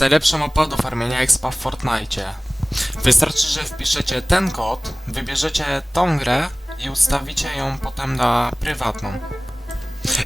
Najlepsza mapa do farmienia expa w Fortnite. Wystarczy, że wpiszecie ten kod, wybierzecie tą grę i ustawicie ją potem na prywatną.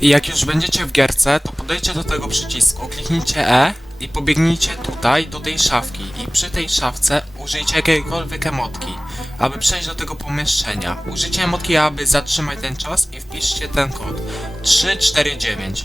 I jak już będziecie w gierce, to podejdźcie do tego przycisku, kliknijcie E i pobiegnijcie tutaj do tej szafki i przy tej szafce użyjcie jakiejkolwiek emotki, aby przejść do tego pomieszczenia. Użyjcie emotki, aby zatrzymać ten czas i wpiszcie ten kod 349.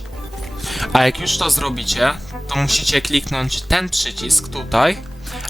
A jak już to zrobicie, to musicie kliknąć ten przycisk tutaj,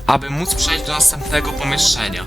aby móc przejść do następnego pomieszczenia.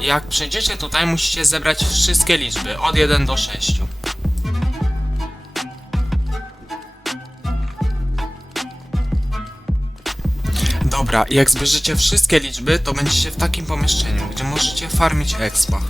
Jak przejdziecie tutaj, musicie zebrać wszystkie liczby od 1 do 6. Dobra, jak zbierzecie wszystkie liczby, to będziecie w takim pomieszczeniu, gdzie możecie farmić expa.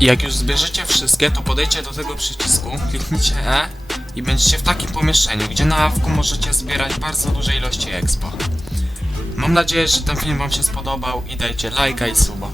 Jak już zbierzecie wszystkie, to podejdźcie do tego przycisku, kliknijcie E i będziecie w takim pomieszczeniu, gdzie na awku możecie zbierać bardzo duże ilości expa. Mam nadzieję, że ten film wam się spodobał i dajcie lajka i suba.